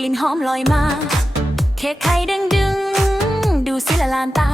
กลิ่นหอมลอยมาเค้กไข่ดึงดึง ดูสิละลานตา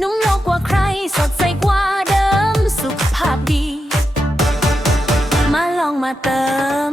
นุ่มโลกกว่าใครสดใสกว่าเดิม สุขภาพดี มาลองมาเติม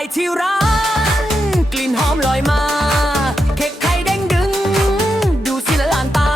ไปที่ร้าน กลิ่นหอมลอยมา เค้กไข่แดงดึง ดูสิละลานตา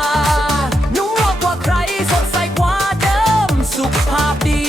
นุ่มมากกว่าใครสดใสกว่าเดิม สุขภาพดี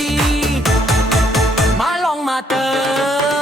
มาลองมาเติม